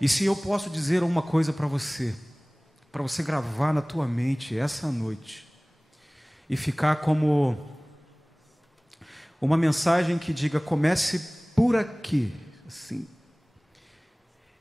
E se eu posso dizer uma coisa para você, para você gravar na tua mente essa noite e ficar como uma mensagem que diga comece por aqui, assim.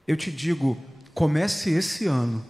Eu te digo, comece esse ano.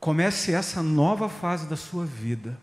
Comece essa nova fase da sua vida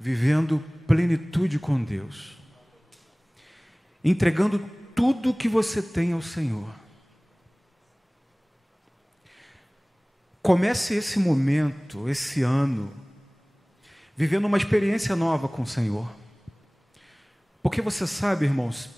vivendo plenitude com Deus. Entregando tudo o que você tem ao Senhor. Comece esse momento, esse ano, vivendo uma experiência nova com o Senhor. Porque você sabe, irmãos,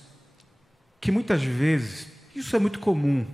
que muitas vezes, isso é muito comum,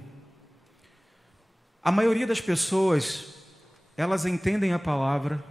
a maioria das pessoas, elas entendem a palavra,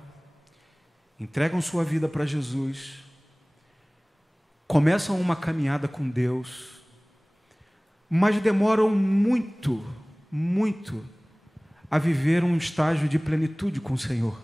entregam sua vida para Jesus, começam uma caminhada com Deus, mas demoram muito, muito a viver um estágio de plenitude com o Senhor.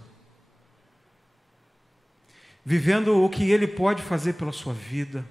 Vivendo o que Ele pode fazer pela sua vida,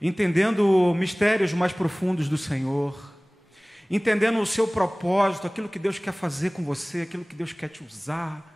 entendendo mistérios mais profundos do Senhor, entendendo o seu propósito, aquilo que Deus quer fazer com você, aquilo que Deus quer te usar.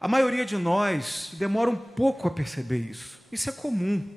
A maioria de nós demora um pouco a perceber isso. Isso é comum.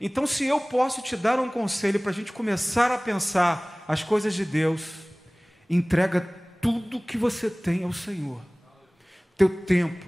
Então, se eu posso te dar um conselho para a gente começar a pensar as coisas de Deus, entrega tudo que você tem ao Senhor. Teu tempo,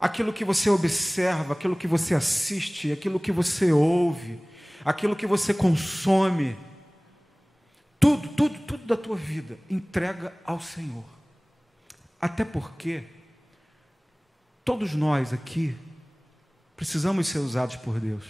aquilo que você observa, aquilo que você assiste, aquilo que você ouve, aquilo que você consome, tudo, tudo, tudo da tua vida, entrega ao Senhor. Até porque todos nós aqui precisamos ser usados por Deus.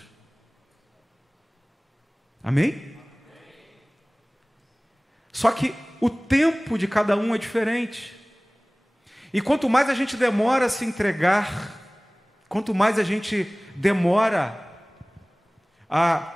Amém? Só que o tempo de cada um é diferente. E quanto mais a gente demora a se entregar, quanto mais a gente demora a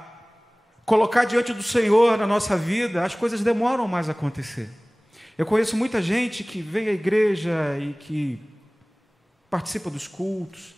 colocar diante do Senhor na nossa vida, as coisas demoram mais a acontecer. Eu conheço muita gente que vem à igreja e que participa dos cultos,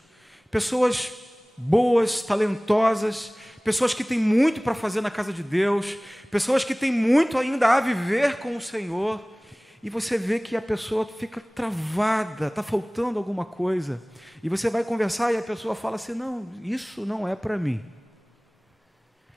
pessoas boas, talentosas, pessoas que têm muito para fazer na casa de Deus, pessoas que têm muito ainda a viver com o Senhor, e você vê que a pessoa fica travada, está faltando alguma coisa, e você vai conversar e a pessoa fala assim: não, isso não é para mim.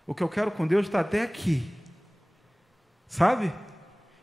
O que eu quero com Deus está até aqui, sabe?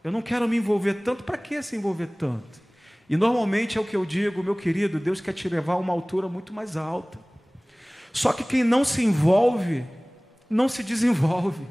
Eu não quero me envolver tanto, para que se envolver tanto? E normalmente é o que eu digo, meu querido, Deus quer te levar a uma altura muito mais alta. Só que quem não se envolve, não se desenvolve.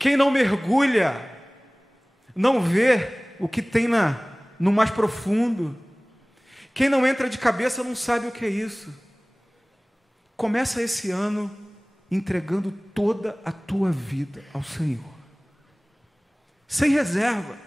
Quem não mergulha, não vê o que tem na, no mais profundo. Quem não entra de cabeça não sabe o que é isso. Começa esse ano entregando toda a tua vida ao Senhor. Sem reserva.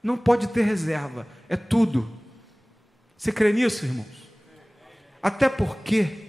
Não pode ter reserva. É tudo. Você crê nisso, irmãos? Até porque,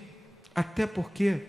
até porque,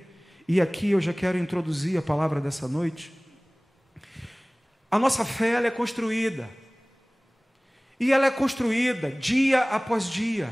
e aqui eu já quero introduzir a palavra dessa noite. A nossa fé ela é construída. E ela é construída dia após dia.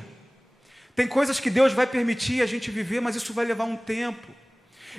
Tem coisas que Deus vai permitir a gente viver, mas isso vai levar um tempo.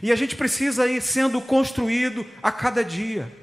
E a gente precisa ir sendo construído a cada dia.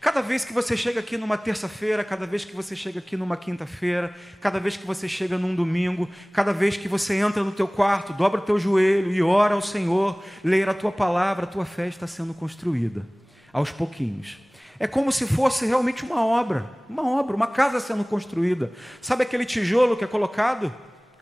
Cada vez que você chega aqui numa terça-feira, cada vez que você chega aqui numa quinta-feira, cada vez que você chega num domingo, cada vez que você entra no teu quarto, dobra o teu joelho e ora ao Senhor, ler a tua palavra, a tua fé está sendo construída aos pouquinhos. É como se fosse realmente uma obra, uma obra, uma casa sendo construída. Sabe aquele tijolo que é colocado?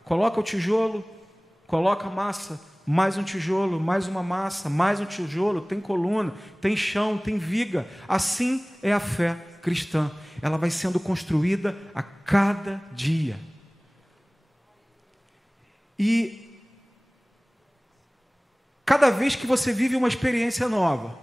Coloca o tijolo, coloca a massa, mais um tijolo, mais uma massa, mais um tijolo, tem coluna, tem chão, tem viga. Assim é a fé cristã. Ela vai sendo construída a cada dia. E cada vez que você vive uma experiência nova,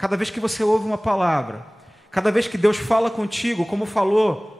cada vez que você ouve uma palavra, cada vez que Deus fala contigo, como falou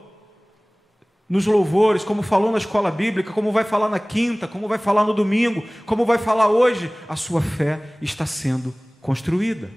nos louvores, como falou na escola bíblica, como vai falar na quinta, como vai falar no domingo, como vai falar hoje, a sua fé está sendo construída.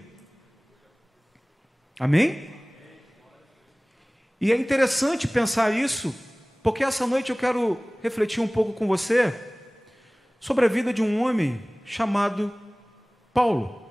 Amém? E é interessante pensar isso, porque essa noite eu quero refletir um pouco com você sobre a vida de um homem chamado Paulo.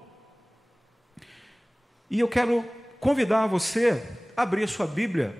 E eu quero convidar você a abrir a sua Bíblia.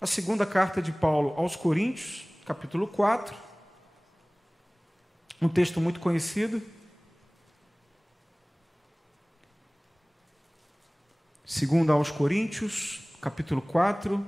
A segunda carta de Paulo aos Coríntios, capítulo 4. Um texto muito conhecido. Segunda aos Coríntios, capítulo 4,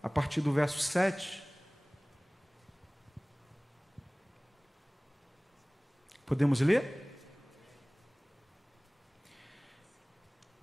a partir do verso 7. Podemos ler?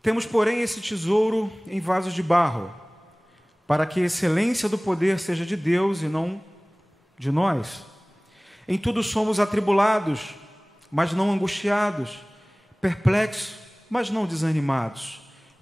Temos, porém, esse tesouro em vasos de barro, para que a excelência do poder seja de Deus e não de nós. Em tudo somos atribulados, mas não angustiados, perplexos, mas não desanimados,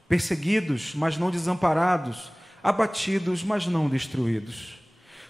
perseguidos, mas não desamparados, abatidos, mas não destruídos,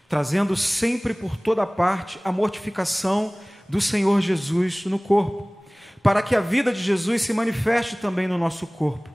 trazendo sempre por toda parte a mortificação do Senhor Jesus no corpo para que a vida de Jesus se manifeste também no nosso corpo.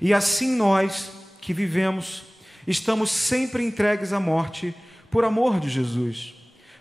E assim nós, que vivemos, estamos sempre entregues à morte por amor de Jesus,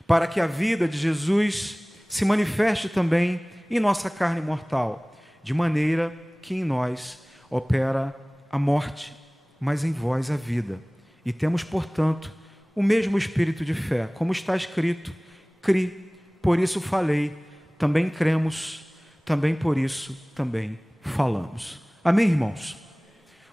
para que a vida de Jesus se manifeste também em nossa carne mortal, de maneira que em nós opera a morte, mas em vós a vida. E temos, portanto, o mesmo espírito de fé, como está escrito: cri, por isso falei, também cremos também por isso também falamos. Amém, irmãos?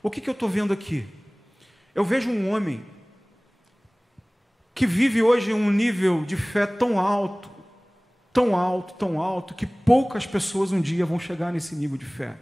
O que, que eu estou vendo aqui? Eu vejo um homem que vive hoje um nível de fé tão alto, tão alto, tão alto, que poucas pessoas um dia vão chegar nesse nível de fé.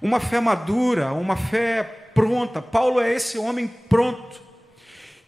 Uma fé madura, uma fé pronta. Paulo é esse homem pronto,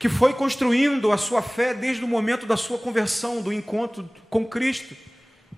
que foi construindo a sua fé desde o momento da sua conversão, do encontro com Cristo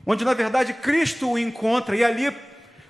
onde na verdade Cristo o encontra e ali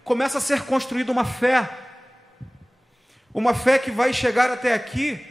começa a ser construída uma fé, uma fé que vai chegar até aqui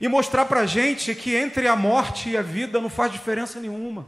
e mostrar para a gente que entre a morte e a vida não faz diferença nenhuma.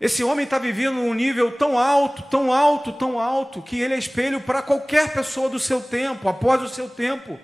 Esse homem está vivendo um nível tão alto, tão alto, tão alto, que ele é espelho para qualquer pessoa do seu tempo, após o seu tempo.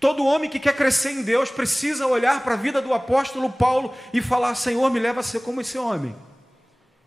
Todo homem que quer crescer em Deus precisa olhar para a vida do apóstolo Paulo e falar: Senhor, me leva a ser como esse homem.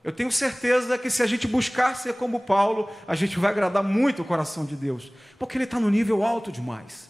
Eu tenho certeza que se a gente buscar ser como Paulo, a gente vai agradar muito o coração de Deus, porque ele está no nível alto demais.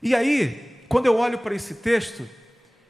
E aí, quando eu olho para esse texto,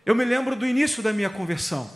eu me lembro do início da minha conversão.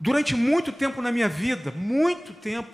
Durante muito tempo na minha vida, muito tempo,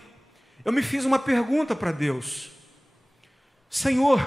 eu me fiz uma pergunta para Deus: Senhor,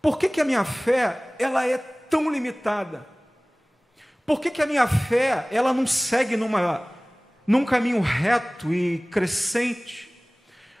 por que, que a minha fé ela é tão limitada? Por que, que a minha fé ela não segue numa, num caminho reto e crescente,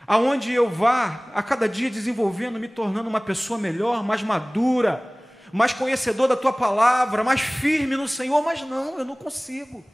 aonde eu vá a cada dia desenvolvendo, me tornando uma pessoa melhor, mais madura, mais conhecedor da tua palavra, mais firme no Senhor, mas não, eu não consigo.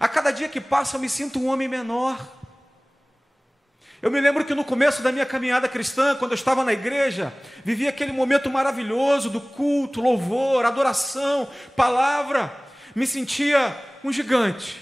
A cada dia que passa eu me sinto um homem menor. Eu me lembro que no começo da minha caminhada cristã, quando eu estava na igreja, vivia aquele momento maravilhoso do culto, louvor, adoração, palavra me sentia um gigante.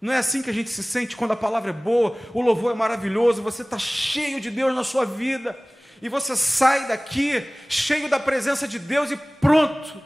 Não é assim que a gente se sente quando a palavra é boa, o louvor é maravilhoso, você está cheio de Deus na sua vida, e você sai daqui cheio da presença de Deus e pronto,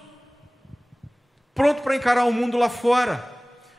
pronto para encarar o mundo lá fora.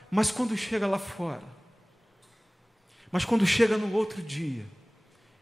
Mas quando chega lá fora, mas quando chega no outro dia,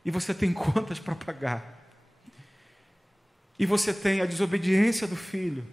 e você tem contas para pagar, e você tem a desobediência do filho,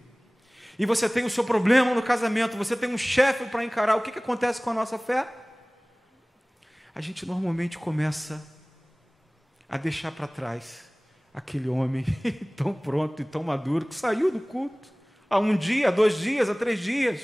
e você tem o seu problema no casamento, você tem um chefe para encarar, o que, que acontece com a nossa fé? A gente normalmente começa a deixar para trás aquele homem tão pronto e tão maduro que saiu do culto há um dia, há dois dias, há três dias.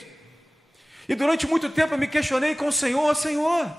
E durante muito tempo eu me questionei com o Senhor, Senhor,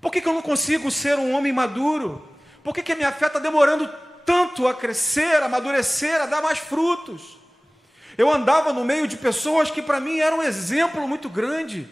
por que, que eu não consigo ser um homem maduro? Por que, que a minha fé está demorando tanto a crescer, a amadurecer, a dar mais frutos? Eu andava no meio de pessoas que para mim eram um exemplo muito grande.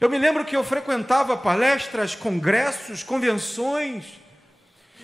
Eu me lembro que eu frequentava palestras, congressos, convenções.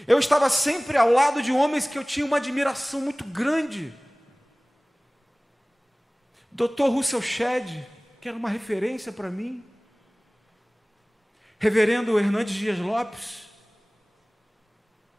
Eu estava sempre ao lado de homens que eu tinha uma admiração muito grande. Dr. Russell Shedd, que era uma referência para mim. Reverendo Hernandes Dias Lopes,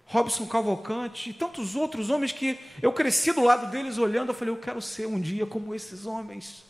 Robson Cavalcante e tantos outros homens que eu cresci do lado deles olhando, eu falei, eu quero ser um dia como esses homens.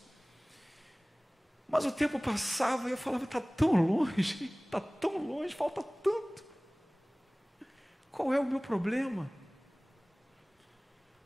Mas o tempo passava e eu falava, está tão longe, está tão longe, falta tanto. Qual é o meu problema?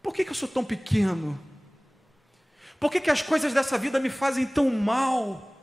Por que, que eu sou tão pequeno? Por que, que as coisas dessa vida me fazem tão mal?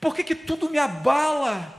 Por que, que tudo me abala?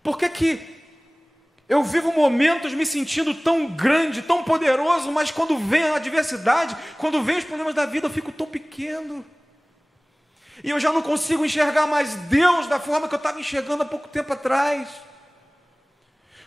Por que, que eu vivo momentos me sentindo tão grande, tão poderoso, mas quando vem a adversidade, quando vem os problemas da vida, eu fico tão pequeno? E eu já não consigo enxergar mais Deus da forma que eu estava enxergando há pouco tempo atrás.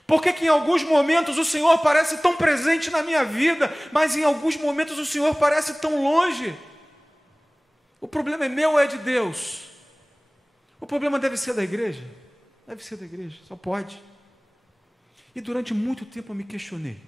Por que, que em alguns momentos o Senhor parece tão presente na minha vida, mas em alguns momentos o Senhor parece tão longe? O problema é meu ou é de Deus? O problema deve ser da igreja? Deve ser da igreja, só pode. E durante muito tempo eu me questionei.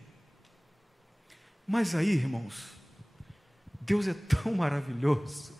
Mas aí, irmãos, Deus é tão maravilhoso.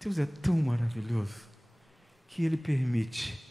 Deus é tão maravilhoso que Ele permite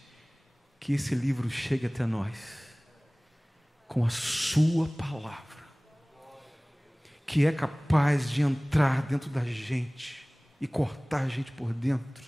que esse livro chegue até nós com a Sua palavra, que é capaz de entrar dentro da gente e cortar a gente por dentro,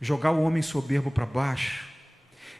jogar o homem soberbo para baixo.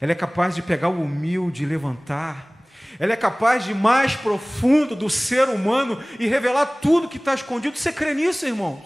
Ela é capaz de pegar o humilde e levantar. Ela é capaz de mais profundo do ser humano e revelar tudo que está escondido. Você crê nisso, irmãos?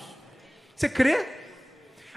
Você crê?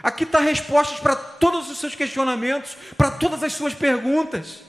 Aqui está respostas para todos os seus questionamentos, para todas as suas perguntas.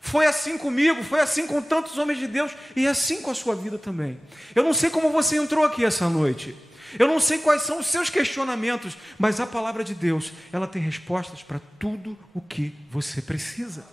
Foi assim comigo, foi assim com tantos homens de Deus e é assim com a sua vida também. Eu não sei como você entrou aqui essa noite. Eu não sei quais são os seus questionamentos, mas a palavra de Deus, ela tem respostas para tudo o que você precisa.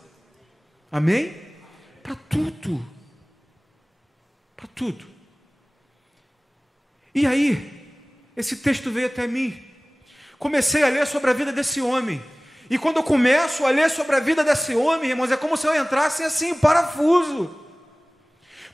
Amém? Para tudo. Para tudo. E aí, esse texto veio até mim comecei a ler sobre a vida desse homem. E quando eu começo a ler sobre a vida desse homem, irmãos, é como se eu entrasse assim, parafuso.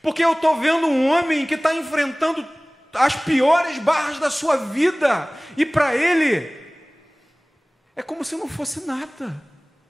Porque eu estou vendo um homem que está enfrentando as piores barras da sua vida, e para ele, é como se não fosse nada,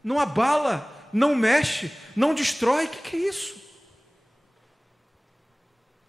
não abala, não mexe, não destrói. O que, que é isso?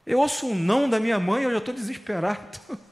Eu ouço um não da minha mãe, eu já estou desesperado.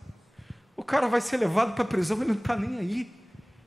O cara vai ser levado para a prisão, ele não está nem aí.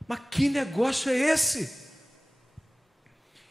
Mas que negócio é esse?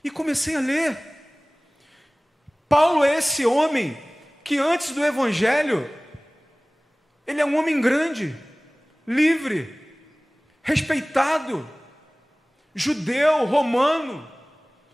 E comecei a ler. Paulo é esse homem que antes do Evangelho, ele é um homem grande, livre, respeitado, judeu, romano,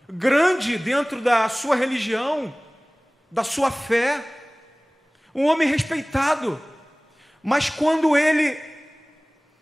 grande dentro da sua religião, da sua fé, um homem respeitado mas quando ele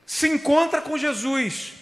se encontra com Jesus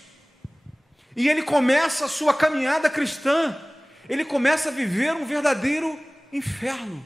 e ele começa a sua caminhada cristã, ele começa a viver um verdadeiro inferno.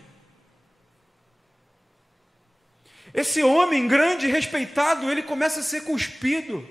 Esse homem grande respeitado, ele começa a ser cuspido,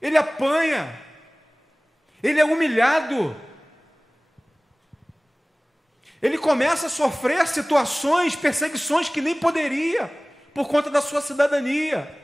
ele apanha, ele é humilhado, ele começa a sofrer situações, perseguições que nem poderia por conta da sua cidadania.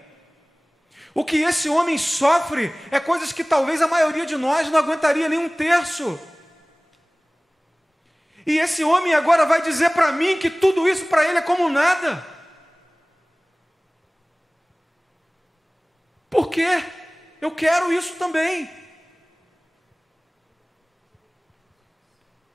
O que esse homem sofre é coisas que talvez a maioria de nós não aguentaria nem um terço. E esse homem agora vai dizer para mim que tudo isso para ele é como nada. Quê? Eu quero isso também.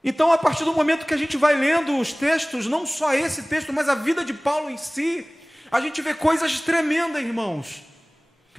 Então, a partir do momento que a gente vai lendo os textos, não só esse texto, mas a vida de Paulo em si, a gente vê coisas tremendas, irmãos.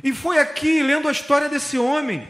E foi aqui, lendo a história desse homem,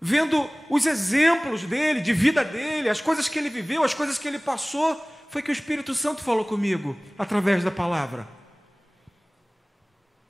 vendo os exemplos dele, de vida dele, as coisas que ele viveu, as coisas que ele passou, foi que o Espírito Santo falou comigo através da palavra.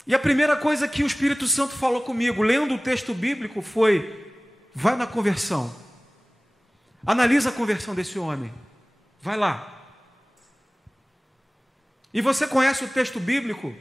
E a primeira coisa que o Espírito Santo falou comigo, lendo o texto bíblico, foi: vai na conversão. Analisa a conversão desse homem. Vai lá. E você conhece o texto bíblico?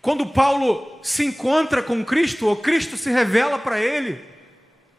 Quando Paulo se encontra com Cristo, ou Cristo se revela para ele,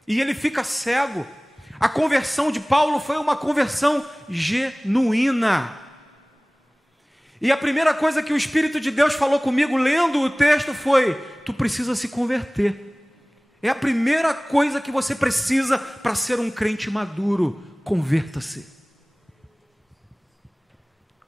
e ele fica cego, a conversão de Paulo foi uma conversão genuína. E a primeira coisa que o Espírito de Deus falou comigo lendo o texto foi: tu precisa se converter. É a primeira coisa que você precisa para ser um crente maduro. Converta-se.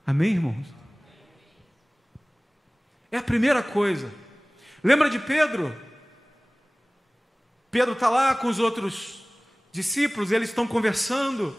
Amém, irmãos? É a primeira coisa. Lembra de Pedro? Pedro está lá com os outros discípulos, eles estão conversando,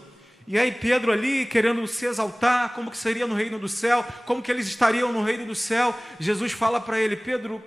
e aí Pedro ali querendo se exaltar, como que seria no reino do céu, como que eles estariam no reino do céu. Jesus fala para ele, Pedro,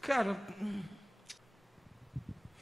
cara,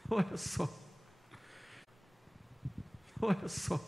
olha só. Olha só.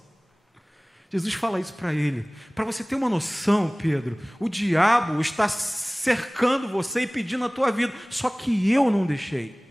Jesus fala isso para ele. Para você ter uma noção, Pedro, o diabo está cercando você e pedindo a tua vida, só que eu não deixei.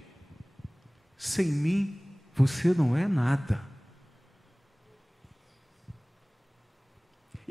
Sem mim, você não é nada.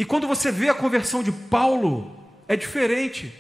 E quando você vê a conversão de Paulo, é diferente.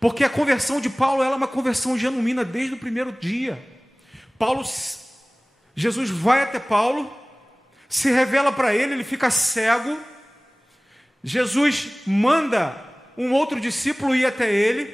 Porque a conversão de Paulo é uma conversão genuína desde o primeiro dia. Paulo, Jesus vai até Paulo, se revela para ele, ele fica cego. Jesus manda um outro discípulo ir até ele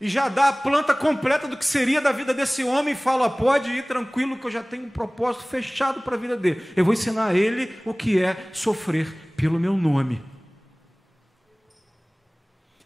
e já dá a planta completa do que seria da vida desse homem e fala: pode ir tranquilo, que eu já tenho um propósito fechado para a vida dele. Eu vou ensinar a ele o que é sofrer pelo meu nome.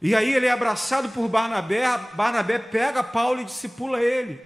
E aí ele é abraçado por Barnabé, Barnabé pega Paulo e discipula ele.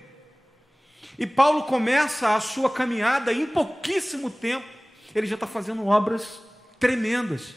E Paulo começa a sua caminhada em pouquíssimo tempo, ele já está fazendo obras tremendas.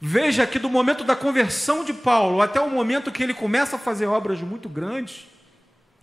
Veja que do momento da conversão de Paulo até o momento que ele começa a fazer obras muito grandes,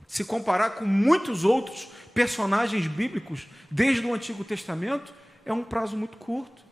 se comparar com muitos outros personagens bíblicos desde o Antigo Testamento, é um prazo muito curto.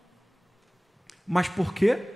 Mas por quê?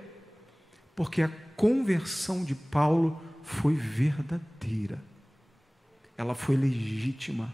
Porque a conversão de Paulo foi verdadeira ela foi legítima,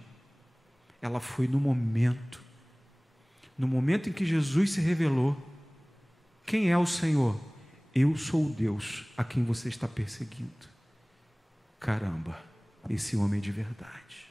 ela foi no momento. No momento em que Jesus se revelou, quem é o Senhor? Eu sou o Deus a quem você está perseguindo. Caramba, esse homem é de verdade.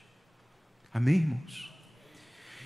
Amém, irmãos?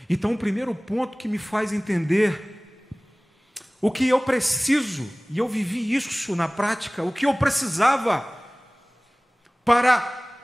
Então, o primeiro ponto que me faz entender o que eu preciso, e eu vivi isso na prática, o que eu precisava para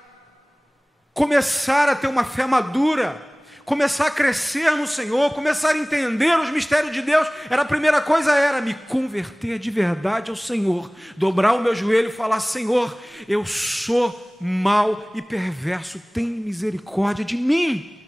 começar a ter uma fé madura, começar a crescer no Senhor, começar a entender os mistérios de Deus, era a primeira coisa era me converter de verdade ao Senhor, dobrar o meu joelho e falar: Senhor, eu sou mau e perverso, tem misericórdia de mim.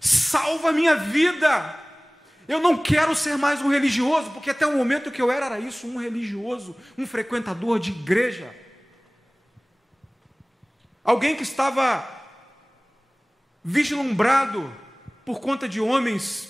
Salva a minha vida. Eu não quero ser mais um religioso, porque até o momento que eu era era isso, um religioso, um frequentador de igreja. Alguém que estava vislumbrado por conta de homens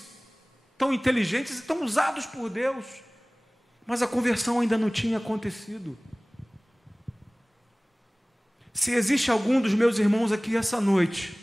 tão inteligentes e tão usados por Deus, mas a conversão ainda não tinha acontecido. Se existe algum dos meus irmãos aqui essa noite,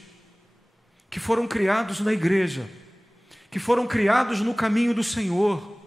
que foram criados na igreja, que foram criados no caminho do Senhor,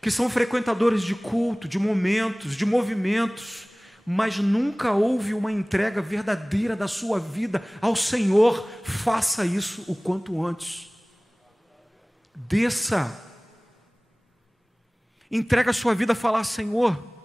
que são frequentadores de culto, de momentos, de movimentos, mas nunca houve uma entrega verdadeira da sua vida ao Senhor, faça isso o quanto antes. Desça. Entrega a sua vida a falar, Senhor.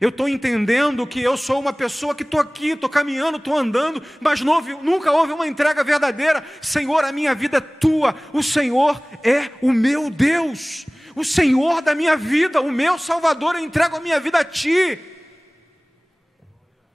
Eu estou entendendo que eu sou uma pessoa que estou aqui, estou caminhando, estou andando, mas houve, nunca houve uma entrega verdadeira. Senhor, a minha vida é tua, o Senhor é o meu Deus, o Senhor da minha vida, o meu Salvador, eu entrego a minha vida a Ti.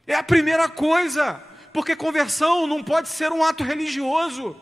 É a primeira coisa, porque conversão não pode ser um ato religioso.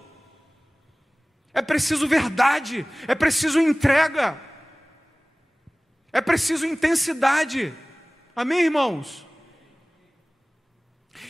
É preciso verdade, é preciso entrega, é preciso intensidade. Amém, irmãos?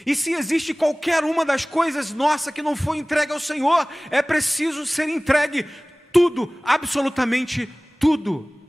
E se existe qualquer uma das coisas nossa que não foi entregue ao Senhor, é preciso ser entregue tudo, absolutamente tudo.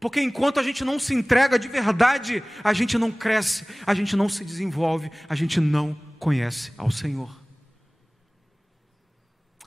Porque enquanto a gente não se entrega de verdade, a gente não cresce, a gente não se desenvolve, a gente não conhece ao Senhor.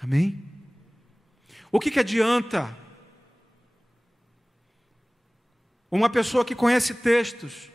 Amém? O que, que adianta uma pessoa que conhece textos,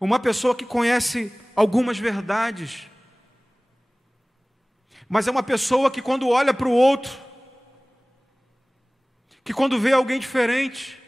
uma pessoa que conhece algumas verdades, mas é uma pessoa que quando olha para o outro, que quando vê alguém diferente,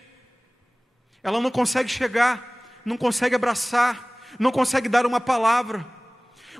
ela não consegue chegar, não consegue abraçar, não consegue dar uma palavra.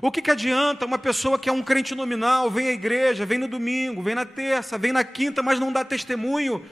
O que, que adianta uma pessoa que é um crente nominal, vem à igreja, vem no domingo, vem na terça, vem na quinta, mas não dá testemunho?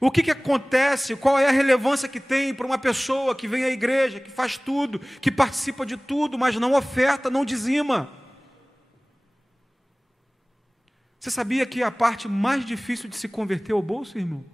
O que, que acontece? Qual é a relevância que tem para uma pessoa que vem à igreja, que faz tudo, que participa de tudo, mas não oferta, não dizima? Você sabia que a parte mais difícil de se converter é o bolso, irmão?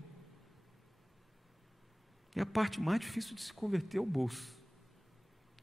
É a parte mais difícil de se converter é o bolso.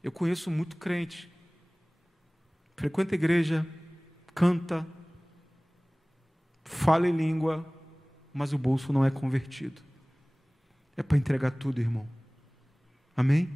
Eu conheço muito crente, frequenta a igreja, canta, fala em língua, mas o bolso não é convertido. É para entregar tudo, irmão. Amém?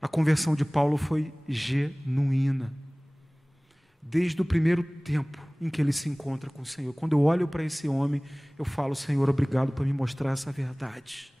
A conversão de Paulo foi genuína. Desde o primeiro tempo em que ele se encontra com o Senhor. Quando eu olho para esse homem, eu falo, Senhor, obrigado por me mostrar essa verdade.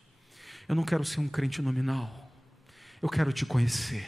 Eu não quero ser um crente nominal. Eu quero te conhecer.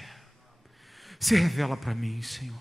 Se revela para mim, Senhor.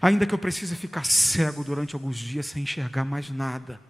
Ainda que eu precise ficar cego durante alguns dias sem enxergar mais nada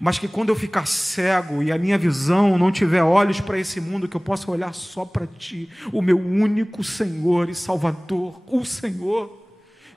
mas que quando eu ficar cego e a minha visão não tiver olhos para esse mundo, que eu possa olhar só para Ti, o meu único Senhor e Salvador, o Senhor,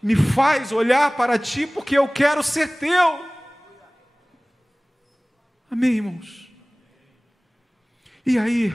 me faz olhar para Ti porque eu quero ser Teu. Amém, irmãos? E aí,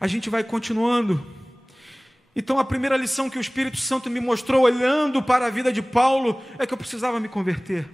a gente vai continuando. Então, a primeira lição que o Espírito Santo me mostrou, olhando para a vida de Paulo, é que eu precisava me converter.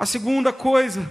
A segunda coisa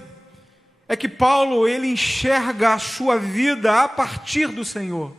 é que Paulo ele enxerga a sua vida a partir do Senhor.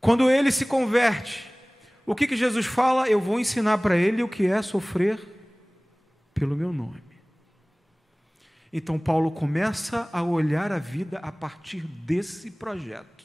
Quando ele se converte, o que, que Jesus fala? Eu vou ensinar para ele o que é sofrer pelo meu nome. Então Paulo começa a olhar a vida a partir desse projeto.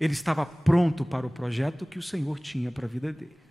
Ele estava pronto para o projeto que o Senhor tinha para a vida dele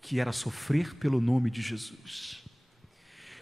que era sofrer pelo nome de Jesus.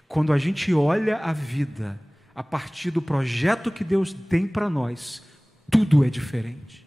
Quando a gente olha a vida a partir do projeto que Deus tem para nós, tudo é diferente.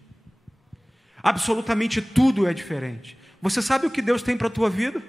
Absolutamente tudo é diferente. Você sabe o que Deus tem para a tua vida?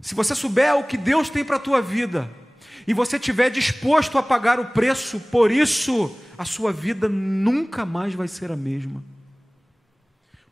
Se você souber o que Deus tem para a tua vida, e você estiver disposto a pagar o preço por isso, a sua vida nunca mais vai ser a mesma.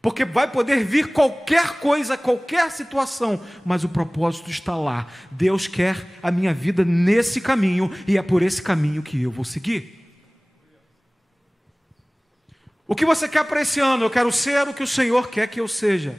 Porque vai poder vir qualquer coisa, qualquer situação, mas o propósito está lá. Deus quer a minha vida nesse caminho e é por esse caminho que eu vou seguir. O que você quer para esse ano? Eu quero ser o que o Senhor quer que eu seja.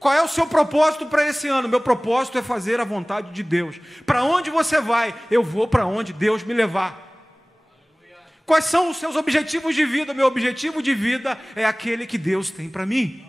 Qual é o seu propósito para esse ano? Meu propósito é fazer a vontade de Deus. Para onde você vai? Eu vou para onde Deus me levar. Quais são os seus objetivos de vida? Meu objetivo de vida é aquele que Deus tem para mim.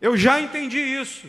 Eu já entendi isso.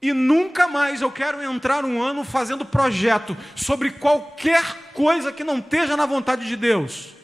E nunca mais eu quero entrar um ano fazendo projeto sobre qualquer coisa que não esteja na vontade de Deus.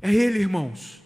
É Ele, irmãos.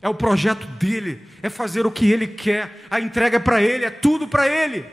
É o projeto dele. É fazer o que Ele quer. A entrega é para Ele. É tudo para Ele.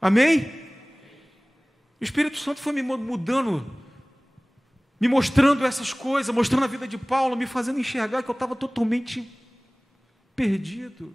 Amém? O Espírito Santo foi me mudando me mostrando essas coisas, mostrando a vida de Paulo, me fazendo enxergar que eu estava totalmente perdido.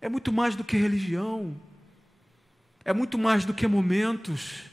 É muito mais do que religião, é muito mais do que momentos.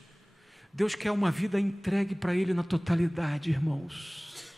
Deus quer uma vida entregue para Ele na totalidade, irmãos.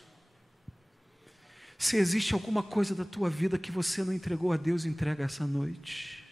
Se existe alguma coisa da tua vida que você não entregou a Deus, entrega essa noite.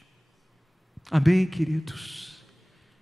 Amém, queridos?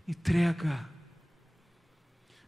Entrega.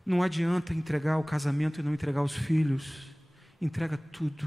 Não adianta entregar o casamento e não entregar os filhos. Entrega tudo.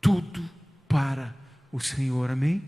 Tudo para o Senhor. Amém?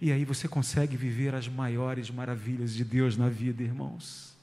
E aí você consegue viver as maiores maravilhas de Deus na vida, irmãos.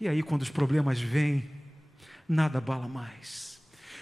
E aí, quando os problemas vêm, nada bala mais.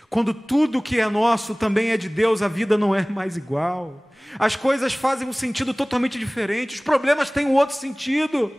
Quando tudo que é nosso também é de Deus, a vida não é mais igual. As coisas fazem um sentido totalmente diferente, os problemas têm um outro sentido.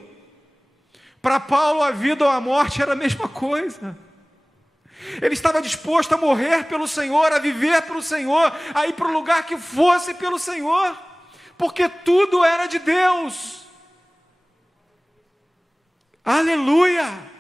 Para Paulo, a vida ou a morte era a mesma coisa. Ele estava disposto a morrer pelo Senhor, a viver pelo Senhor, a ir para o lugar que fosse pelo Senhor, porque tudo era de Deus. Aleluia!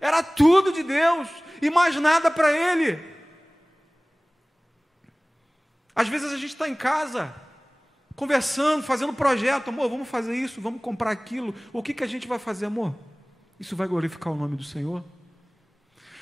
Era tudo de Deus e mais nada para Ele. Às vezes a gente está em casa, conversando, fazendo projeto, amor, vamos fazer isso, vamos comprar aquilo. O que, que a gente vai fazer, amor? Isso vai glorificar o nome do Senhor?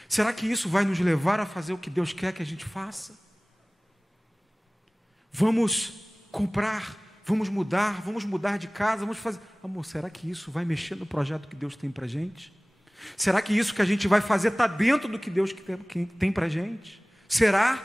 Será que isso vai nos levar a fazer o que Deus quer que a gente faça? Vamos comprar, vamos mudar, vamos mudar de casa, vamos fazer. Amor, será que isso vai mexer no projeto que Deus tem para a gente? Será que isso que a gente vai fazer está dentro do que Deus tem para a gente? Será?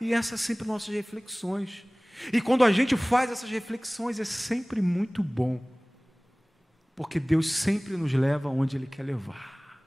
E essas sempre nossas reflexões. E quando a gente faz essas reflexões, é sempre muito bom. Porque Deus sempre nos leva onde Ele quer levar.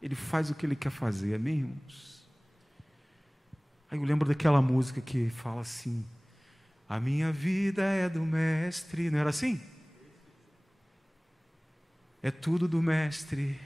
Ele faz o que Ele quer fazer, amém, irmãos? Aí eu lembro daquela música que fala assim: A minha vida é do Mestre, não era assim? É tudo do Mestre.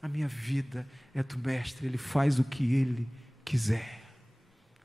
A minha vida é do Mestre, Ele faz o que Ele quiser.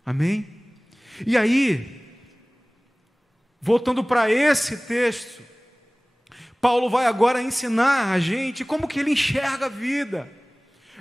Amém? E aí, voltando para esse texto, Paulo vai agora ensinar a gente como que ele enxerga a vida.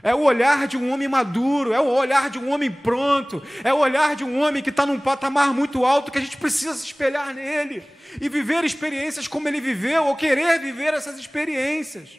É o olhar de um homem maduro, é o olhar de um homem pronto, é o olhar de um homem que está num patamar muito alto que a gente precisa se espelhar nele e viver experiências como ele viveu, ou querer viver essas experiências.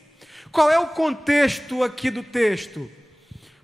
Qual é o contexto aqui do texto?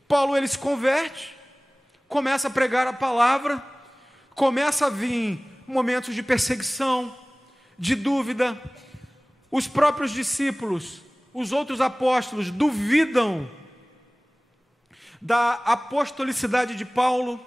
Paulo ele se converte, começa a pregar a palavra, começa a vir momentos de perseguição, de dúvida. Os próprios discípulos, os outros apóstolos duvidam da apostolicidade de Paulo,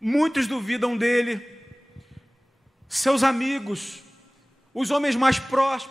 muitos duvidam dele, seus amigos, os homens mais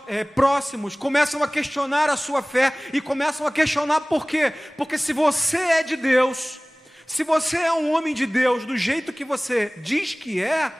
é, próximos começam a questionar a sua fé e começam a questionar por quê? Porque se você é de Deus, se você é um homem de Deus do jeito que você diz que é,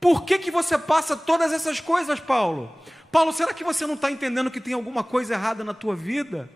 por que, que você passa todas essas coisas, Paulo? Paulo, será que você não está entendendo que tem alguma coisa errada na tua vida?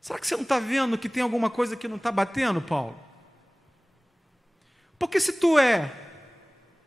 Será que você não está vendo que tem alguma coisa que não está batendo, Paulo? Porque se tu é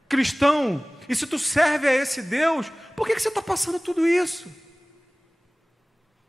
cristão, e se tu serve a esse Deus, por que, que você está passando tudo isso?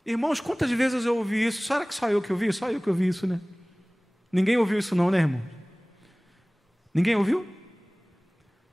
Irmãos, quantas vezes eu ouvi isso? Será que só eu que ouvi? Só eu que ouvi isso, né? Ninguém ouviu isso não, né, irmão? Ninguém ouviu?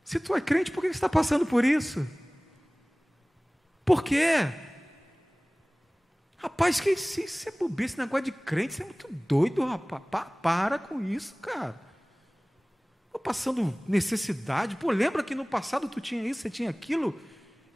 Se tu é crente, por que você está passando por isso? Por quê? Rapaz, que isso é bobeira, esse negócio de crente, você é muito doido, rapaz. Pa, para com isso, cara. Estou passando necessidade. Pô, lembra que no passado tu tinha isso, você tinha aquilo?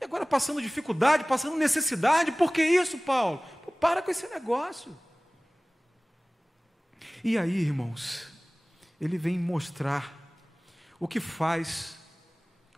E agora passando dificuldade, passando necessidade. Por que isso, Paulo? Pô, para com esse negócio. E aí, irmãos, ele vem mostrar o que faz,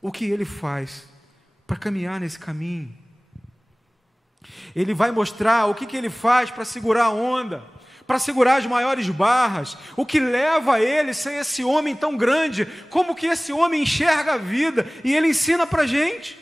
o que ele faz para caminhar nesse caminho. Ele vai mostrar o que, que ele faz para segurar a onda para segurar as maiores barras, o que leva a ele ser esse homem tão grande, como que esse homem enxerga a vida, e ele ensina para a gente.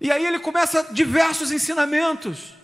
E aí ele começa diversos ensinamentos.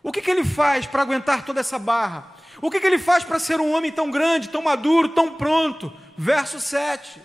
O que, que ele faz para aguentar toda essa barra? O que, que ele faz para ser um homem tão grande, tão maduro, tão pronto? Verso 7.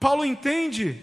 Paulo entende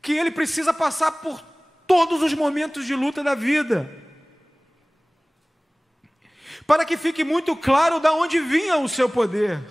que ele precisa passar por todos os momentos de luta da vida para que fique muito claro de onde vinha o seu poder.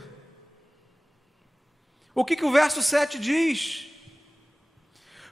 O que, que o verso 7 diz?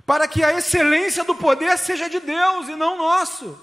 Para que a excelência do poder seja de Deus e não nosso.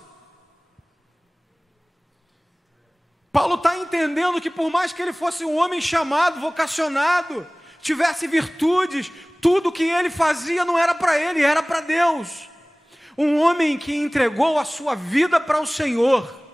Paulo está entendendo que, por mais que ele fosse um homem chamado, vocacionado, tivesse virtudes, tudo que ele fazia não era para ele, era para Deus. Um homem que entregou a sua vida para o Senhor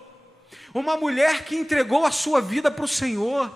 uma mulher que entregou a sua vida para o Senhor,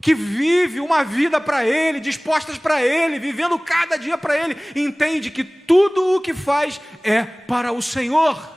que vive uma vida para Ele, dispostas para Ele, vivendo cada dia para Ele, entende que tudo o que faz é para o Senhor.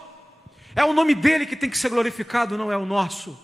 É o nome dele que tem que ser glorificado, não é o nosso.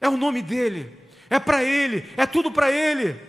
É o nome dele, é para Ele, é tudo para Ele.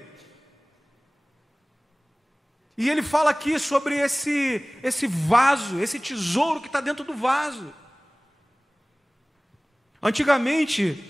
E ele fala aqui sobre esse, esse vaso, esse tesouro que está dentro do vaso. Antigamente,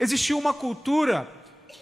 existia uma cultura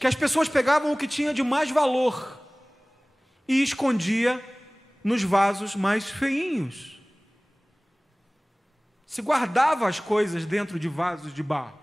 que as pessoas pegavam o que tinha de mais valor e escondia nos vasos mais feinhos. Se guardava as coisas dentro de vasos de barro.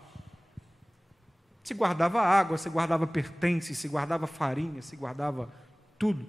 Se guardava água, se guardava pertences, se guardava farinha, se guardava tudo.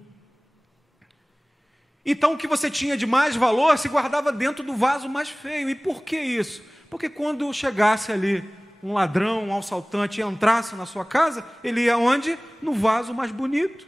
Então o que você tinha de mais valor se guardava dentro do vaso mais feio. E por que isso? Porque quando chegasse ali um ladrão, um assaltante e entrasse na sua casa, ele ia onde? No vaso mais bonito.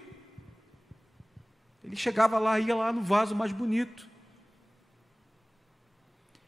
Ele chegava lá, ia lá no vaso mais bonito.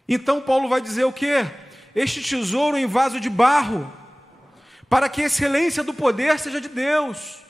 Então Paulo vai dizer o quê? este tesouro em vaso de barro, para que a excelência do poder seja de Deus.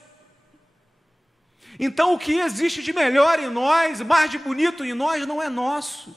Então, o que existe de melhor em nós, mais de bonito em nós, não é nosso,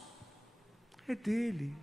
é dele.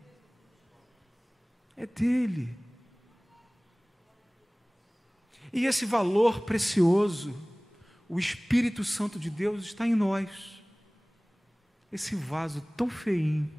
É dele. E esse valor precioso, o Espírito Santo de Deus está em nós. Esse vaso tão feinho,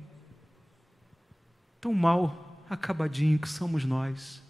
tão mal acabadinho que somos nós,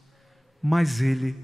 mas Ele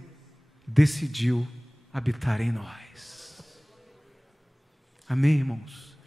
decidiu habitar em nós. Amém, irmãos?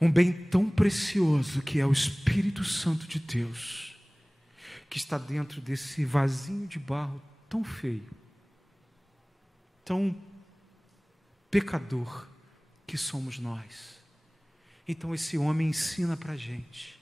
Um bem tão precioso que é o Espírito Santo de Deus, que está dentro desse vasinho de barro tão feio, tão pecador que somos nós. Então, esse homem ensina para a gente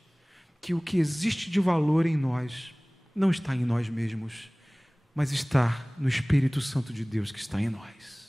que o que existe de valor em nós não está em nós mesmos, mas está no Espírito Santo de Deus que está em nós.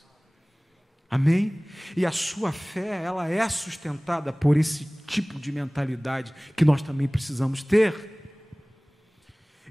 Amém? E a sua fé, ela é sustentada por esse tipo de mentalidade que nós também precisamos ter.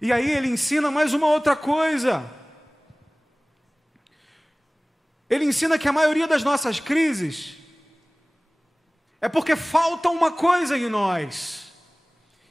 E aí ele ensina mais uma outra coisa. Ele ensina que a maioria das nossas crises é porque falta uma coisa em nós.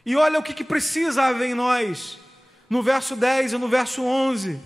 E olha o que, que precisa haver em nós, no verso 10 e no verso 11.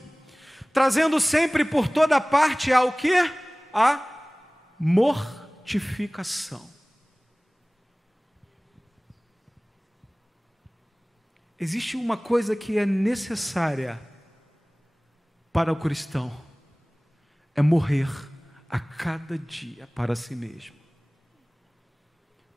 Trazendo sempre por toda parte ao que? A mortificação. Existe uma coisa que é necessária para o cristão: é morrer a cada dia para si mesmo,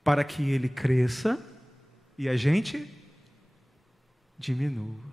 para que ele cresça e a gente diminua.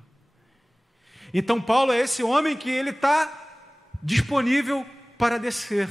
Então Paulo é esse homem que ele está disponível para descer,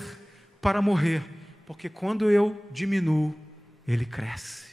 para morrer, porque quando eu diminuo, ele cresce.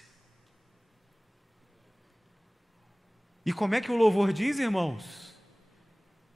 E como é que o louvor diz, irmãos?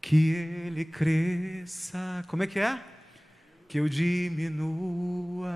Que ele cresça. Como é que é? Que eu diminua,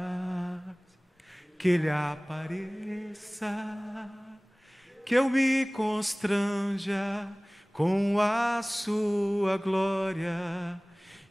que ele apareça que eu me constranja com a sua glória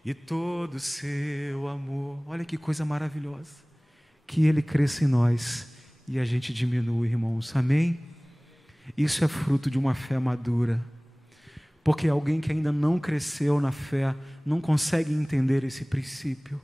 e todo o seu amor. Olha que coisa maravilhosa. Que ele cresça em nós e a gente diminua, irmãos. Amém? Isso é fruto de uma fé madura. Porque alguém que ainda não cresceu na fé não consegue entender esse princípio.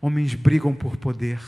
Homens brigam por poder,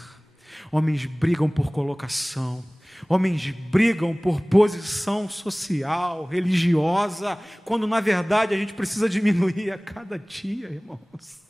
homens brigam por colocação, Homens brigam por posição social, religiosa, quando na verdade a gente precisa diminuir a cada dia, irmãos.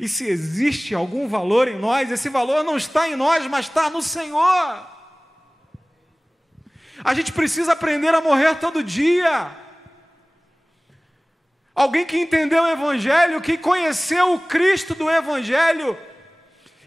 E se existe algum valor em nós, esse valor não está em nós, mas está no Senhor. A gente precisa aprender a morrer todo dia. Alguém que entendeu o Evangelho, que conheceu o Cristo do Evangelho,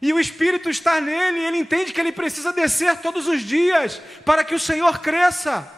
e o Espírito está nele, e ele entende que ele precisa descer todos os dias para que o Senhor cresça,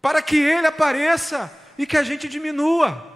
para que ele apareça e que a gente diminua.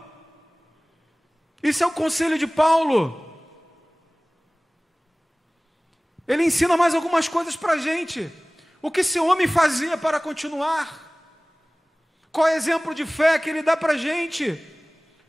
Isso é o conselho de Paulo. Ele ensina mais algumas coisas para a gente. O que esse homem fazia para continuar? Qual é o exemplo de fé que ele dá para a gente?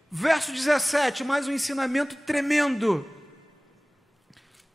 Verso 17, mais um ensinamento tremendo.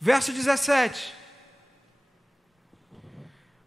Verso 17.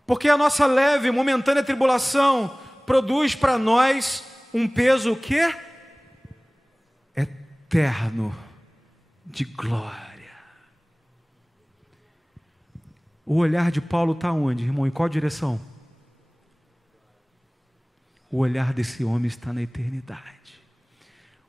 Porque a nossa leve, momentânea tribulação produz para nós um peso que eterno de glória. O olhar de Paulo está onde, irmão? Em qual direção? O olhar desse homem está na eternidade.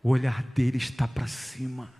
O olhar dele está para cima.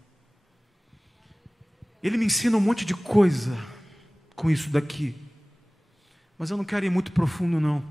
Ele me ensina um monte de coisa com isso daqui. Mas eu não quero ir muito profundo, não.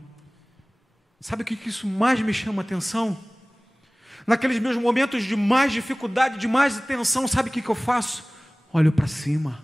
Sabe o que isso mais me chama a atenção? Naqueles meus momentos de mais dificuldade, de mais tensão, sabe o que eu faço? Olho para cima.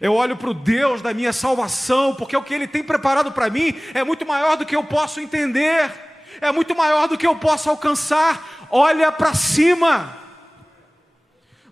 Eu olho para o Deus da minha salvação, porque o que Ele tem preparado para mim é muito maior do que eu posso entender, é muito maior do que eu posso alcançar. Olha para cima.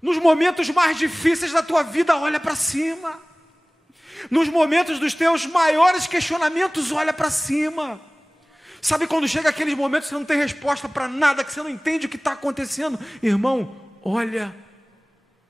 Nos momentos mais difíceis da tua vida, olha para cima. Nos momentos dos teus maiores questionamentos, olha para cima. Sabe quando chega aqueles momentos que você não tem resposta para nada, que você não entende o que está acontecendo? Irmão, olha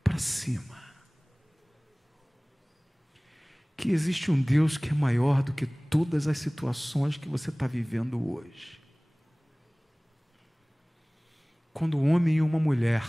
para cima. Que existe um Deus que é maior do que todas as situações que você está vivendo hoje. Quando um homem e uma mulher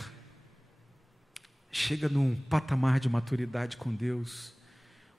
chega num patamar de maturidade com Deus,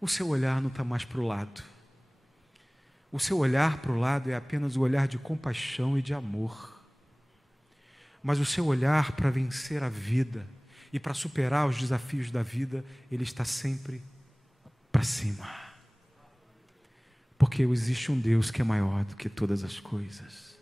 o seu olhar não está mais para o lado o seu olhar para o lado é apenas o olhar de compaixão e de amor. Mas o seu olhar para vencer a vida e para superar os desafios da vida, ele está sempre para cima. Porque existe um Deus que é maior do que todas as coisas.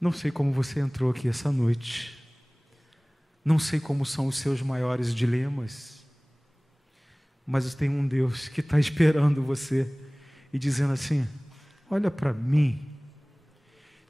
Não sei como você entrou aqui essa noite. Não sei como são os seus maiores dilemas mas tem um Deus que está esperando você e dizendo assim: olha para mim.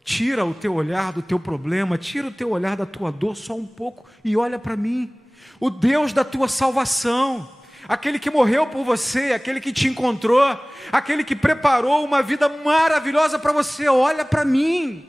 Tira o teu olhar do teu problema, tira o teu olhar da tua dor só um pouco e olha para mim. O Deus da tua salvação, aquele que morreu por você, aquele que te encontrou, aquele que preparou uma vida maravilhosa para você, olha para mim.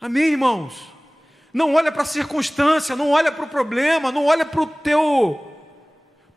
Amém, irmãos? Não olha para a circunstância, não olha para o problema, não olha para o teu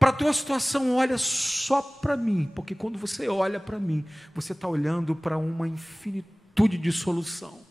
para a tua situação, olha só para mim, porque quando você olha para mim, você está olhando para uma infinitude de solução.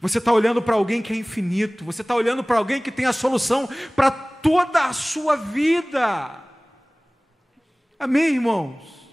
Você está olhando para alguém que é infinito, você está olhando para alguém que tem a solução para toda a sua vida. Amém, irmãos?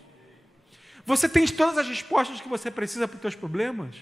Você tem todas as respostas que você precisa para os seus problemas?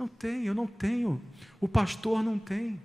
Não tenho, eu não tenho. O pastor não tem.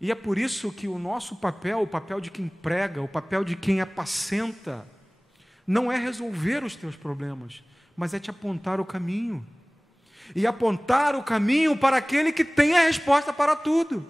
E é por isso que o nosso papel, o papel de quem prega, o papel de quem apacenta, não é resolver os teus problemas, mas é te apontar o caminho. E apontar o caminho para aquele que tem a resposta para tudo,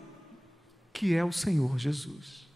que é o Senhor Jesus.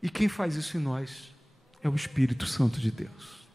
E quem faz isso em nós é o Espírito Santo de Deus.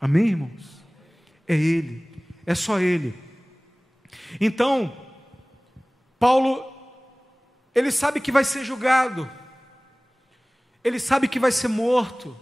Amém, irmãos? É Ele, é só Ele. Então, Paulo ele sabe que vai ser julgado. Ele sabe que vai ser morto.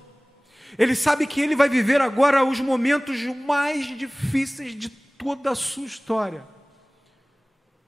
Ele sabe que ele vai viver agora os momentos mais difíceis de toda a sua história.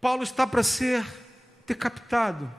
Paulo está para ser decapitado.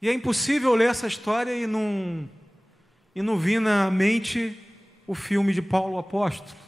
E é impossível ler essa história e não, e não vir na mente o filme de Paulo Apóstolo.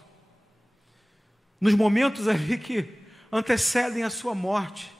Nos momentos ali que antecedem a sua morte,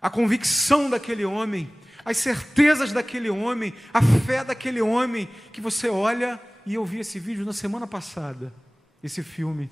a convicção daquele homem, as certezas daquele homem, a fé daquele homem, que você olha, e eu vi esse vídeo na semana passada, esse filme,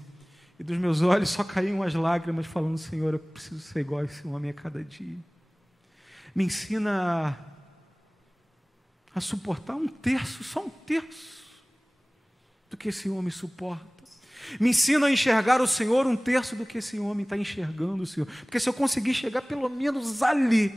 e dos meus olhos só caíam as lágrimas, falando: Senhor, eu preciso ser igual a esse homem a cada dia. Me ensina a, a suportar um terço, só um terço, do que esse homem suporta. Me ensina a enxergar o Senhor um terço do que esse homem está enxergando o Senhor. Porque se eu conseguir chegar pelo menos ali,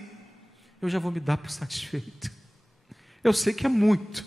eu já vou me dar por satisfeito. Eu sei que é muito,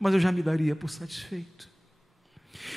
mas eu já me daria por satisfeito.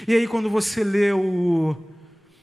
E aí, quando você lê o,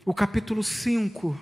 o capítulo 5,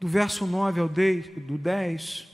do verso 9 ao 10, do 10,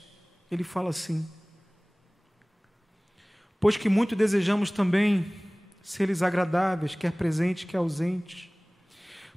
ele fala assim: Pois que muito desejamos também seres agradáveis, quer presentes, quer ausentes,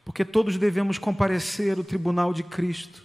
porque todos devemos comparecer ao tribunal de Cristo,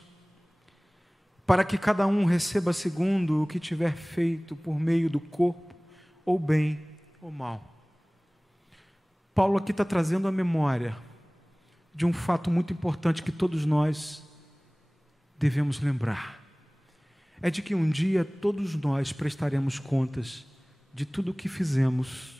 para que cada um receba segundo o que tiver feito por meio do corpo, ou bem ou mal. Paulo aqui está trazendo a memória de um fato muito importante que todos nós devemos lembrar. É de que um dia todos nós prestaremos contas de tudo o que fizemos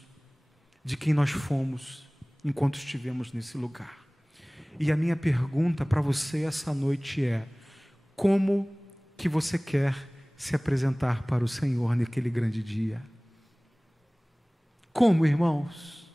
de quem nós fomos enquanto estivemos nesse lugar. E a minha pergunta para você essa noite é: como que você quer se apresentar para o Senhor naquele grande dia? Como, irmãos?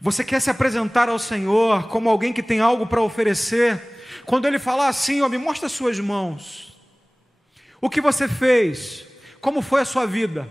Você quer se apresentar ao Senhor como alguém que tem algo para oferecer? Quando Ele falar assim, ó, me mostra suas mãos. O que você fez? Como foi a sua vida?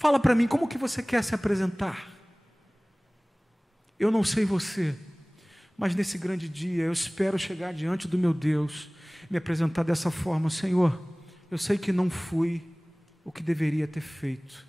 Fala para mim, como que você quer se apresentar? Eu não sei você, mas nesse grande dia eu espero chegar diante do meu Deus, me apresentar dessa forma, Senhor. Eu sei que não fui o que deveria ter feito,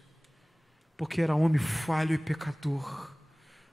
porque era homem falho e pecador.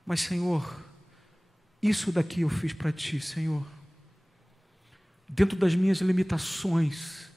Mas, Senhor, isso daqui eu fiz para ti, Senhor. Dentro das minhas limitações,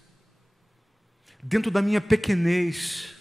dentro da minha pequenez,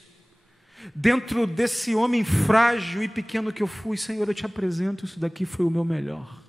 dentro desse homem frágil e pequeno que eu fui, Senhor, eu te apresento, isso daqui foi o meu melhor.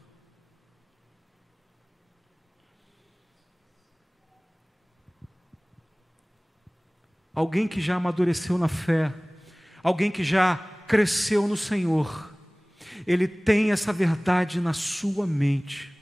Alguém que já amadureceu na fé, alguém que já cresceu no Senhor, ele tem essa verdade na sua mente,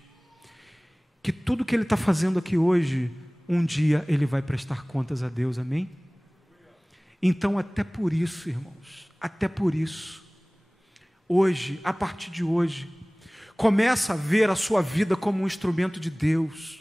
que tudo que ele está fazendo aqui hoje, um dia ele vai prestar contas a Deus, amém? Então, até por isso, irmãos, até por isso, hoje, a partir de hoje, começa a ver a sua vida como um instrumento de Deus.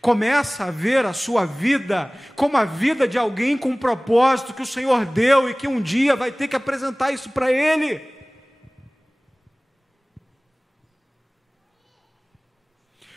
Começa a ver a sua vida como a vida de alguém com um propósito que o Senhor deu e que um dia vai ter que apresentar isso para Ele.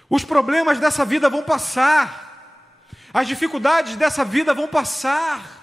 Os problemas dessa vida vão passar, as dificuldades dessa vida vão passar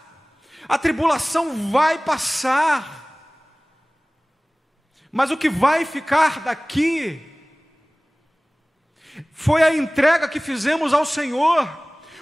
a tribulação vai passar, mas o que vai ficar daqui foi a entrega que fizemos ao Senhor,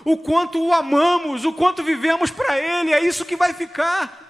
o quanto o amamos, o quanto vivemos para Ele, é isso que vai ficar.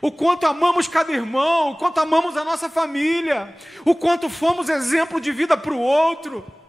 O quanto amamos cada irmão, o quanto amamos a nossa família, o quanto fomos exemplo de vida para o outro.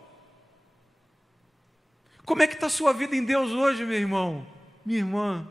Como é que está a sua vida em Deus hoje, meu irmão, minha irmã?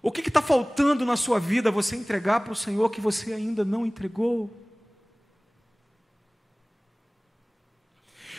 O que está faltando na sua vida você entregar para o Senhor que você ainda não entregou?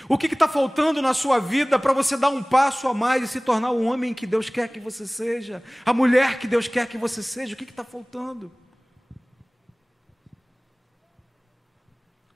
O que está faltando na sua vida para você dar um passo a mais e se tornar o homem que Deus quer que você seja, a mulher que Deus quer que você seja? O que está faltando?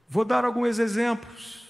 Vou dar alguns exemplos.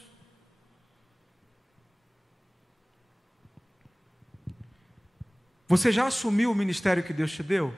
Você já assumiu o ministério que Deus te deu?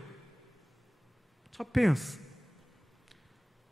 Só pensa.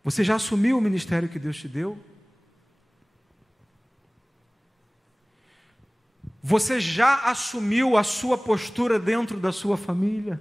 Você já assumiu o ministério que Deus te deu? Você já assumiu a sua postura dentro da sua família?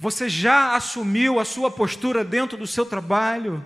Você já assumiu a sua postura dentro do seu trabalho?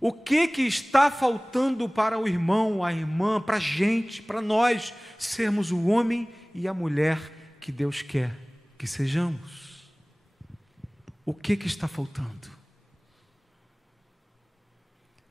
O que, que está faltando para o irmão, a irmã, para a gente, para nós sermos o homem e a mulher que Deus quer que sejamos? O que, que está faltando?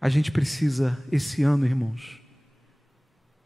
A gente precisa, esse ano, irmãos,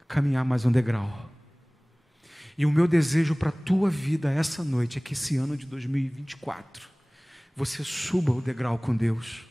caminhar mais um degrau. E o meu desejo para a tua vida essa noite é que esse ano de 2024 você suba o degrau com Deus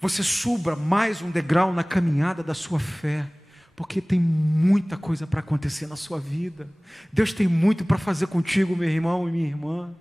você suba mais um degrau na caminhada da sua fé, porque tem muita coisa para acontecer na sua vida. Deus tem muito para fazer contigo, meu irmão e minha irmã.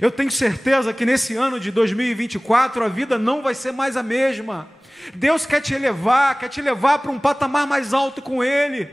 Eu tenho certeza que nesse ano de 2024 a vida não vai ser mais a mesma. Deus quer te elevar, quer te levar para um patamar mais alto com Ele,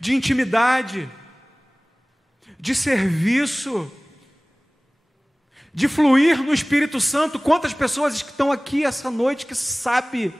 de intimidade, de serviço de fluir no Espírito Santo. Quantas pessoas estão aqui essa noite que sabe,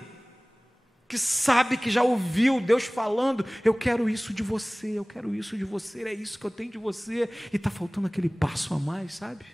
que sabe que já ouviu Deus falando, eu quero isso de você, eu quero isso de você, é isso que eu tenho de você, e está faltando aquele passo a mais, sabe?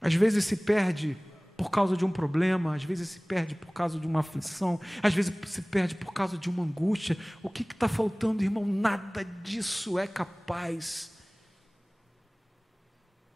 Às vezes se perde por causa de um problema, às vezes se perde por causa de uma aflição, às vezes se perde por causa de uma angústia. O que está faltando, irmão? Nada disso é capaz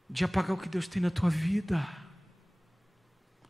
de apagar o que Deus tem na tua vida.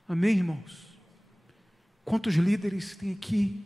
Amém, irmãos? Quantos líderes tem aqui?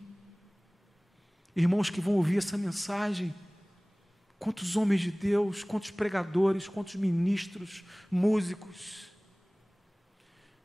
Irmãos que vão ouvir essa mensagem. Quantos homens de Deus, quantos pregadores, quantos ministros, músicos.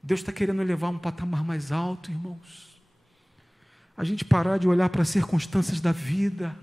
Deus está querendo levar um patamar mais alto, irmãos. A gente parar de olhar para as circunstâncias da vida,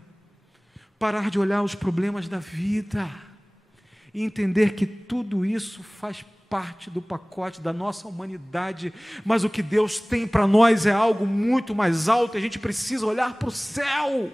parar de olhar os problemas da vida e entender que tudo isso faz parte do pacote da nossa humanidade, mas o que Deus tem para nós é algo muito mais alto, e a gente precisa olhar para o céu.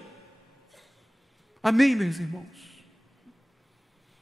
Amém, meus irmãos?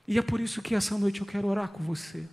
E é por isso que essa noite eu quero orar com você.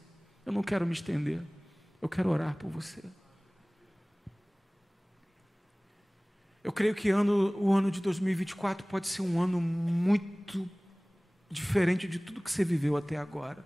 Eu não quero me estender, eu quero orar por você. Eu creio que ano, o ano de 2024 pode ser um ano muito diferente de tudo que você viveu até agora.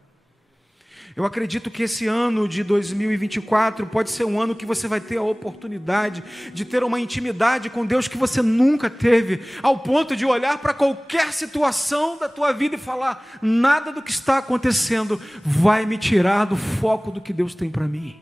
Eu acredito que esse ano de 2024 pode ser um ano que você vai ter a oportunidade de ter uma intimidade com Deus que você nunca teve, ao ponto de olhar para qualquer situação da tua vida e falar: nada do que está acontecendo vai me tirar do foco do que Deus tem para mim.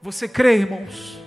Você crê, irmãos?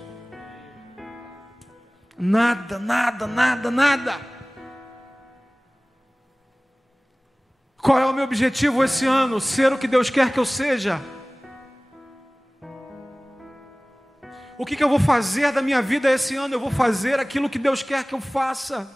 Nada, nada, nada, nada. Qual é o meu objetivo esse ano? Ser o que Deus quer que eu seja. O que, que eu vou fazer da minha vida esse ano? Eu vou fazer aquilo que Deus quer que eu faça.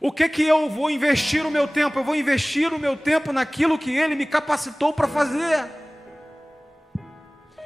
O que que eu vou investir o meu tempo? Eu vou investir o meu tempo naquilo que Ele me capacitou para fazer.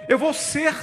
Eu vou ser,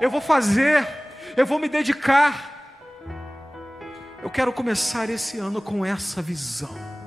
eu vou fazer, eu vou me dedicar. Eu quero começar esse ano com essa visão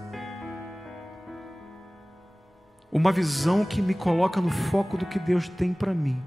uma visão que me coloca no foco do que Deus tem para mim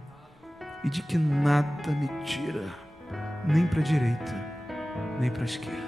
e de que nada me tira, nem para a direita, nem para a esquerda.